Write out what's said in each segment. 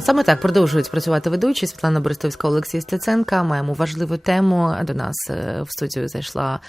Саме так продовжують працювати ведучі Світлана Борисовська, Олексій Стеценка. Маємо важливу тему. До нас е, в студію зайшла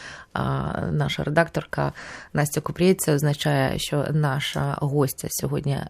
наша редакторка Настя Купрієць. Означає, що наша гостя сьогодні е,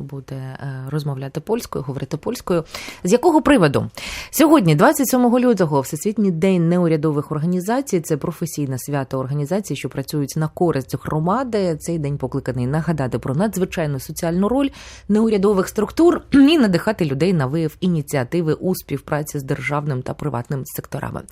буде е, розмовляти польською, говорити польською. З якого приводу? Сьогодні, 27 лютого, Всесвітній день неурядових організацій. Це професійне свято організацій, що працюють на користь громади. Цей день покликаний нагадати про надзвичайну соціальну роль неурядових структур і надихати людей на вияв ініціативи у співпраці з державним та приватним секторами.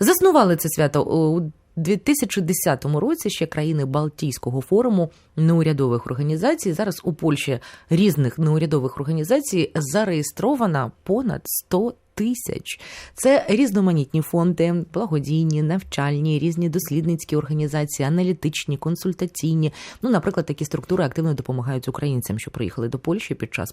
Заснували це свято у 2010 році ще країни Балтійського форуму неурядових організацій. Зараз у Польщі різних неурядових організацій зареєстровано понад 100 Тисяч це різноманітні фонди, благодійні, навчальні, різні дослідницькі організації, аналітичні, консультаційні. Ну, наприклад, такі структури активно допомагають українцям, що приїхали до Польщі під час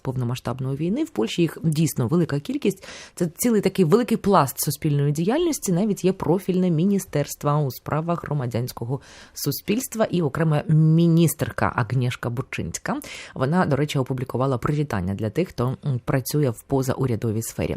повномасштабної війни. В Польщі їх дійсно велика кількість. Це цілий такий великий пласт суспільної діяльності. Навіть є профільне міністерство у справах громадянського суспільства і окрема міністерка Агнєшка Бурчинська. Вона, до речі, опублікувала привітання для тих, хто працює в позаурядовій сфері.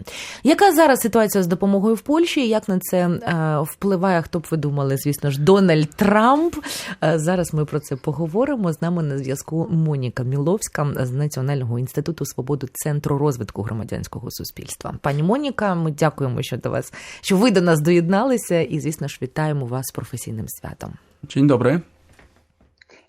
Яка зараз ситуація з допомогою в Польщі? Як на це е, впливає? Хто б ви думали? Звісно ж, Дональд Трамп. Е, зараз ми про це поговоримо. З нами на зв'язку Моніка Міловська з Національного інституту свободи центру розвитку громадянського суспільства. Пані Моніка, ми дякуємо, що до вас, що ви до нас доєдналися, і звісно ж вітаємо вас з професійним святом. Dzień dobry.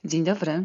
Dzień dobry.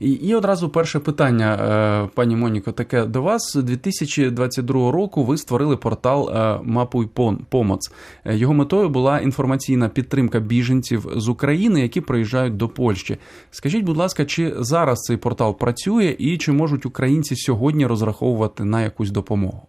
І, і одразу перше питання, е, пані Моніко, таке до вас. 2022 року ви створили портал е, Мапуй Помоц. Е, Його метою була інформаційна підтримка біженців з України, які приїжджають до Польщі. Скажіть, будь ласка, чи зараз цей портал працює і чи можуть українці сьогодні розраховувати на якусь допомогу?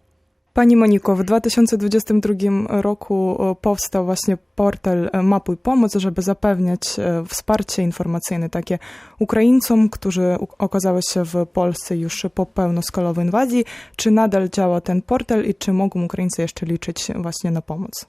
Pani Moniko, w 2022 roku powstał właśnie portal Mapuj Pomoc, żeby zapewniać wsparcie informacyjne takie Ukraińcom, którzy okazały się w Polsce już po pełnoskalowej inwazji. Czy nadal działa ten portal i czy mogą Ukraińcy jeszcze liczyć właśnie na pomoc?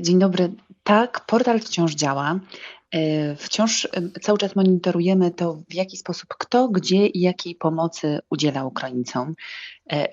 Dzień dobry. Tak, portal wciąż działa. Wciąż cały czas monitorujemy to, w jaki sposób kto, gdzie i jakiej pomocy udziela Ukraińcom.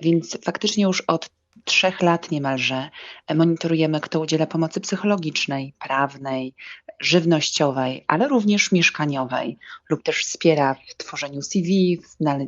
Więc faktycznie już od trzech lat niemalże monitorujemy, kto udziela pomocy psychologicznej, prawnej, żywnościowej, ale również mieszkaniowej, lub też wspiera w tworzeniu CV,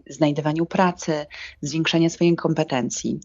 w znajdywaniu pracy, zwiększania swojej kompetencji.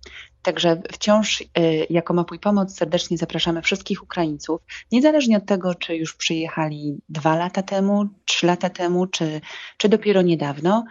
Także wciąż jako Mapuj Pomoc serdecznie zapraszamy wszystkich Ukraińców, niezależnie od tego, czy już przyjechali dwa lata temu, trzy lata temu, czy, czy dopiero niedawno,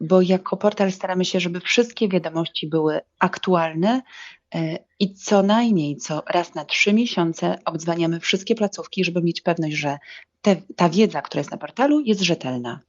bo jako portal staramy się, żeby wszystkie wiadomości były aktualne i co najmniej co raz na trzy miesiące obdzwaniamy wszystkie placówki, żeby mieć pewność, że te, ta wiedza, która jest na portalu, jest rzetelna.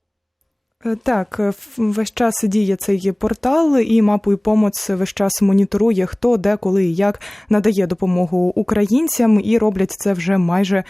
Так, весь час діє цей портал, і мапою помоц весь час моніторує, хто, де, коли і як надає допомогу українцям, і роблять це вже майже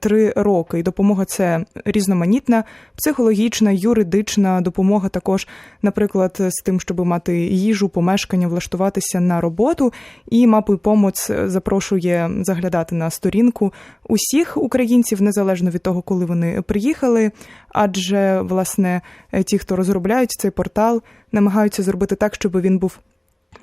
три роки. І допомога це різноманітна, психологічна, юридична допомога також, наприклад, з тим, щоб мати їжу, помешкання, влаштуватися на роботу. І мапою помоц запрошує заглядати на сторінку усіх українців, незалежно від того, коли вони приїхали. Адже власне ті, хто розробляють цей портал, намагаються зробити так, щоб він був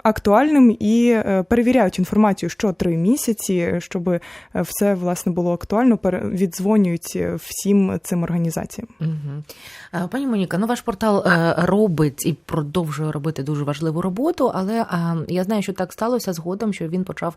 актуальним і перевіряють інформацію що три місяці, щоб все власне було актуально. віддзвонюють всім цим організаціям. Угу. Пані Моніка, ну ваш портал робить і продовжує робити дуже важливу роботу, але я знаю, що так сталося згодом, що він почав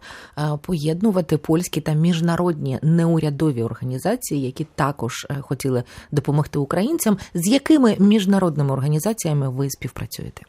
поєднувати польські та міжнародні неурядові організації, які також хотіли допомогти українцям. З якими міжнародними організаціями ви співпрацюєте?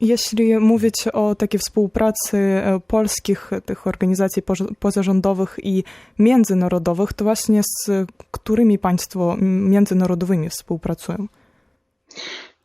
Jeśli mówić o takiej współpracy polskich tych organizacji pozarządowych i międzynarodowych, to właśnie z którymi państwo międzynarodowymi współpracują?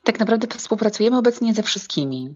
Tak naprawdę współpracujemy obecnie ze wszystkimi.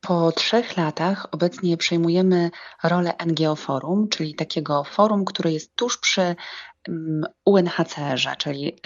Po trzech latach obecnie przejmujemy rolę NGO Forum, czyli takiego forum, które jest tuż przy UNHCR-ze, czyli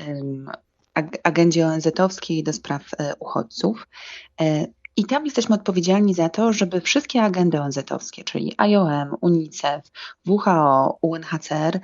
agendzie ONZ-owskiej do spraw uchodźców. I tam jesteśmy odpowiedzialni za to, żeby wszystkie agendy ONZ-owskie, czyli IOM, UNICEF, WHO, UNHCR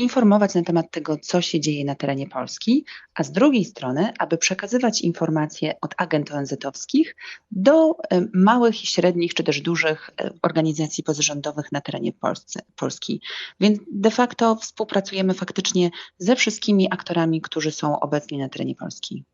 informować na temat tego, co się dzieje na terenie Polski, a z drugiej strony, aby przekazywać informacje od agentów ONZ-owskich do e, małych i średnich, czy też dużych e, organizacji pozarządowych na terenie Polsce, Polski. Więc de facto współpracujemy faktycznie ze wszystkimi aktorami, którzy są obecni na terenie Polski.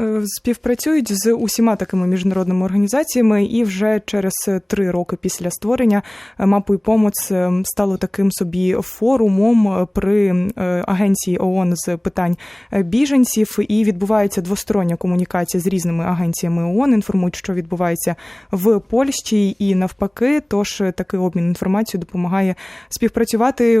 Е, Співпрацюють з усіма такими міжнародними організаціями, і вже через три роки після створення е, мапу і помоц е, стало таким собі форумом е, при е, агенції ООН з питань е, біженців. І відбувається двостороння комунікація з різними агенціями ООН. Інформують, що відбувається в Польщі і навпаки. Тож е, такий обмін інформацією допомагає співпрацювати,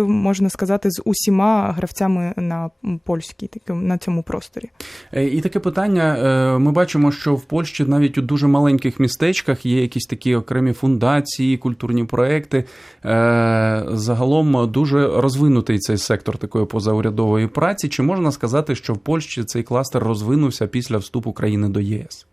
можна сказати, з усіма гравцями на польській на цьому просторі. Е, І таке питання: е, ми бачимо, що в Польщі навіть у дуже маленьких містечках є якісь такі окремі фундації, культурні проекти. Е, Загалом дуже розвинутий цей сектор такої позаурядової праці. Чи можна сказати, що в Польщі цей кластер розвинувся після вступу країни до ЄС?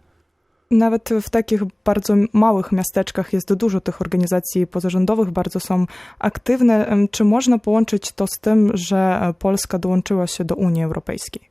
Nawet w takich bardzo małych miasteczkach jest dużo tych organizacji pozarządowych, bardzo są aktywne. Czy można połączyć to z tym, że Polska dołączyła się do Unii Europejskiej?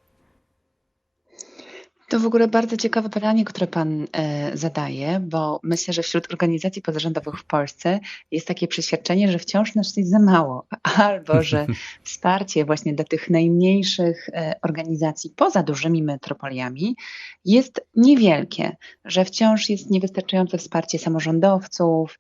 To w ogóle bardzo ciekawe pytanie, które Pan e, zadaje, bo myślę, że wśród organizacji pozarządowych w Polsce jest takie przeświadczenie, że wciąż nas jest za mało, albo że wsparcie właśnie dla tych najmniejszych e, organizacji poza dużymi metropoliami jest niewielkie, że wciąż jest niewystarczające wsparcie samorządowców,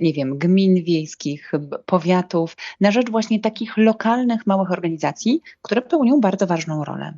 nie wiem, gmin wiejskich, powiatów, na rzecz właśnie takich lokalnych, małych organizacji, które pełnią bardzo ważną rolę.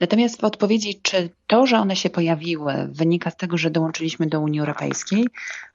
Natomiast w odpowiedzi, czy to, że one się pojawiły, wynika z tego, że dołączyliśmy do Unii Europejskiej,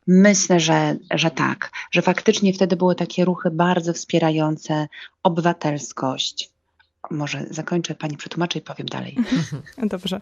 myślę, że, że tak, że faktycznie wtedy były takie ruchy bardzo wspierające obywatelskość. Może zakończę, pani przetłumaczy i powiem dalej. Добре.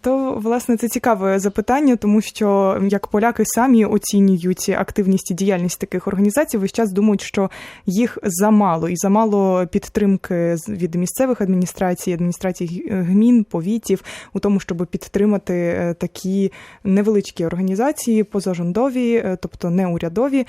То, власне, це цікаве запитання, тому що як поляки самі оцінюють активність і діяльність таких організацій, весь час думають, що їх замало, і замало підтримки від місцевих адміністрацій, адміністрацій гмін, повітів у тому, щоб підтримати такі невеличкі організації, позажондові, тобто неурядові.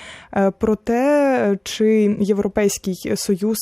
Проте, чи Європейський Союз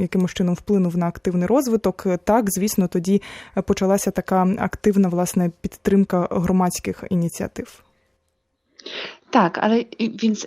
якимось чином вплинув на активний розвиток, так, звісно, тоді почалася така активна власне підтримка громадських ініціатив. Tak, ale więc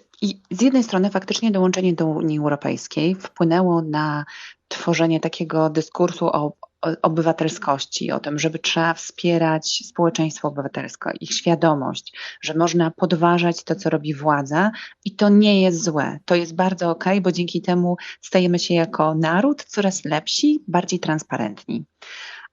z jednej strony faktycznie dołączenie do Unii Europejskiej wpłynęło na tworzenie takiego dyskursu o o obywatelskości, o tym, żeby trzeba wspierać społeczeństwo obywatelskie, ich świadomość, że można podważać to, co robi władza i to nie jest złe. To jest bardzo okej, bo dzięki temu stajemy się jako naród coraz lepsi, bardziej transparentni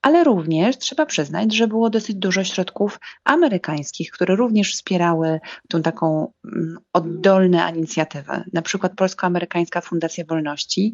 ale również trzeba przyznać, że było dosyć dużo środków amerykańskich, które również wspierały tą taką mm, oddolne inicjatywę. Na przykład Polsko-Amerykańska Fundacja Wolności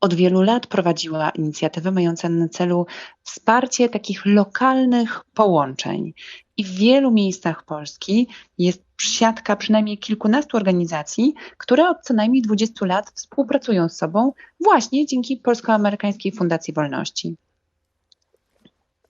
od wielu lat prowadziła inicjatywę mającą na celu wsparcie takich lokalnych połączeń. I w wielu miejscach Polski jest siatka przynajmniej kilkunastu organizacji, które od co najmniej 20 lat współpracują z sobą właśnie dzięki Polsko-Amerykańskiej Fundacji Wolności.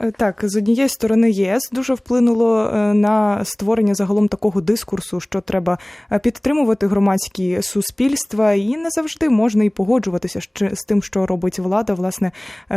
Е, Так, з однієї сторони, ЄС дуже вплинуло е, на створення загалом такого дискурсу, що треба е, підтримувати громадські суспільства, і не завжди можна і погоджуватися з тим, що робить влада. Власне,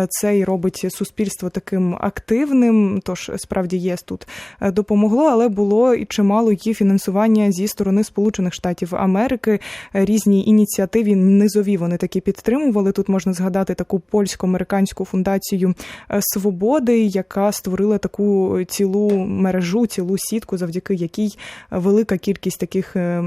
це і робить суспільство таким активним. Тож справді ЄС тут допомогло, але було і чимало її фінансування зі сторони Сполучених Штатів Америки. Різні ініціативи низові вони такі підтримували. Тут можна згадати таку польсько-американську фундацію свободи, яка створила таку цілу мережу, цілу сітку, завдяки якій велика кількість таких е,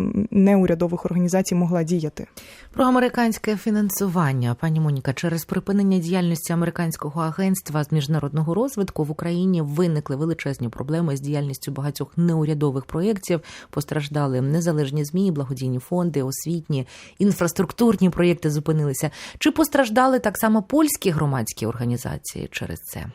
неурядових організацій могла діяти. Про американське фінансування, пані Моніка, через припинення діяльності американського агентства з міжнародного розвитку в Україні виникли величезні проблеми з діяльністю багатьох неурядових проєктів. Постраждали незалежні змі, благодійні фонди, освітні, інфраструктурні проєкти зупинилися. Чи постраждали так само польські громадські організації через це?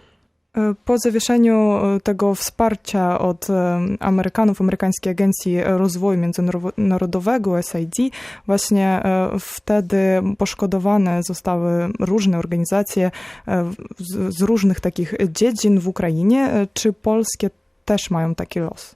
E, Po zawieszeniu e, tego wsparcia od e, Amerykanów, Amerykańskiej Agencji Rozwoju Międzynarodowego, SID, właśnie wtedy poszkodowane zostały różne organizacje z, różnych takich dziedzin w Ukrainie. Czy polskie też mają taki los?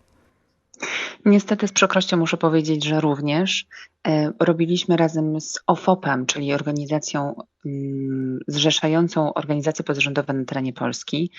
Niestety z przykrością muszę powiedzieć, że również. E, robiliśmy razem z OFOP-em, czyli organizacją mm, zrzeszającą organizacje pozarządowe na terenie Polski,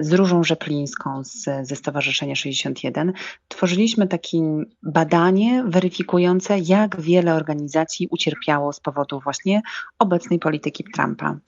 z Różą Rzeplińską z, ze Stowarzyszenia 61. Tworzyliśmy takie badanie weryfikujące, jak wiele organizacji ucierpiało z powodu właśnie obecnej polityki Trumpa.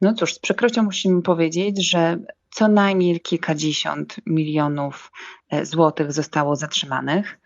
No cóż, z przykrością musimy powiedzieć, że co najmniej kilkadziesiąt milionów e, złotych zostało zatrzymanych.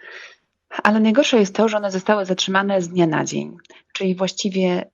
Ale najgorsze jest to, że one zostały zatrzymane z dnia na dzień. Czyli właściwie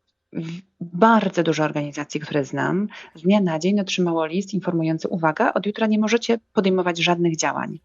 bardzo dużo organizacji, które znam, z dnia na dzień otrzymało list informujący: Uwaga, od jutra nie możecie podejmować żadnych działań.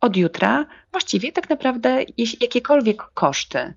Od jutra właściwie tak naprawdę jakiekolwiek koszty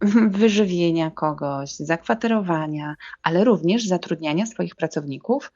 wyżywienia kogoś, zakwaterowania, ale również zatrudniania swoich pracowników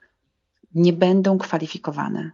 nie będą kwalifikowane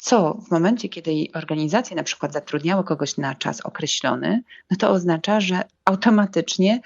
Co w momencie, kiedy organizacje na przykład zatrudniały kogoś na czas określony, no to oznacza, że automatycznie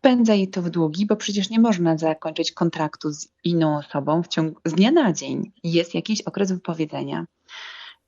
wpędza jej to w długi, bo przecież nie można zakończyć kontraktu z inną osobą w ciągu z dnia na dzień. Jest jakiś okres wypowiedzenia.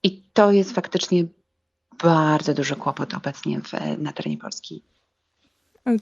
I to jest faktycznie bardzo duży kłopot obecnie w, na terenie Polski.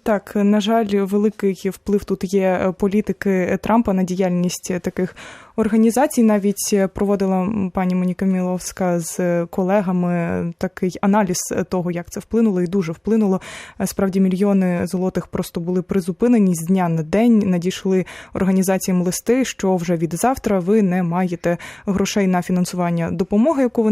Так, на жаль, великий вплив тут є політики Трампа на діяльність таких організацій. Навіть проводила пані Моніка Міловська з колегами такий аналіз того, як це вплинуло, і дуже вплинуло. Справді, мільйони золотих просто були призупинені з дня на день. Надійшли організаціям листи, що вже від завтра ви не маєте грошей на фінансування допомоги, яку ви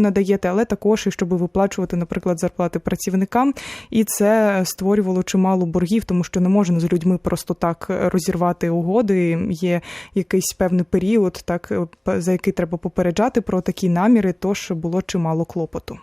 надаєте, але також і щоб виплачувати, наприклад, зарплати працівникам. І це створювало чимало боргів, тому що не можна з людьми просто так розірвати угоди. Є якийсь певний період, так за який треба попереджати про такі наміри. Тож було чимало клопоту.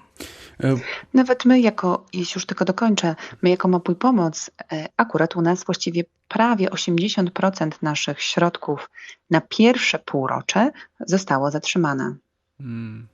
Е, Nawet my, jako, jeśli już tylko dokończę, my jako Mapuj Pomoc, e, akurat u nas właściwie prawie 80% naszych środków na pierwsze półrocze zostało zatrzymane. м,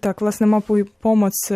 Так, власне, мапою помоц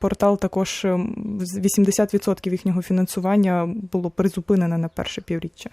портал також ем, 80% їхнього фінансування було призупинено на перше півріччя.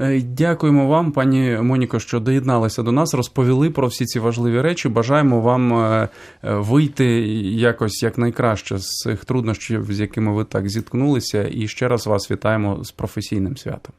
Е, Дякуємо вам, пані Моніко, що доєдналися до нас, розповіли про всі ці важливі речі. Бажаємо вам е, е, вийти якось якнайкраще з цих труднощів, з якими ви так зіткнулися. І ще раз вас witaємо з професійним святом.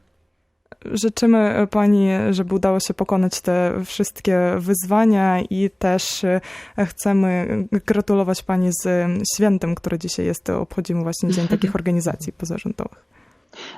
Życzymy Pani, żeby udało się pokonać te wszystkie wyzwania i też e, chcemy gratulować Pani z świętem, które dzisiaj jest. Obchodzimy właśnie Dzień takich organizacji pozarządowych.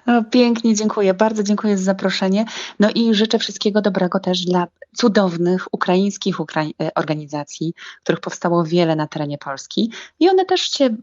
No, pięknie, dziękuję. Bardzo dziękuję za zaproszenie. No i życzę wszystkiego dobrego też dla cudownych ukraińskich e, organizacji, których powstało wiele na terenie Polski i one też się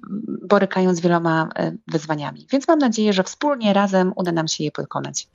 borykają z wieloma e, wyzwaniami. Więc mam nadzieję, że wspólnie, razem uda nam się je pokonać.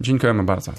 Dziękujemy bardzo.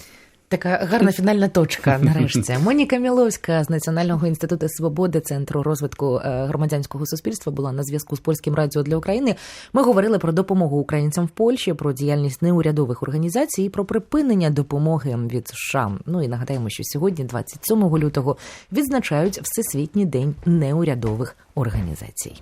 Така гарна фінальна точка. Нарешті Моніка Міловська з Національного інституту свободи Центру розвитку е, громадянського суспільства була на зв'язку з польським радіо для України. Ми говорили про допомогу українцям в Польщі, про діяльність неурядових організацій, і про припинення допомоги від США. Ну і нагадаємо, що сьогодні, 27 лютого, відзначають Всесвітній день неурядових організацій.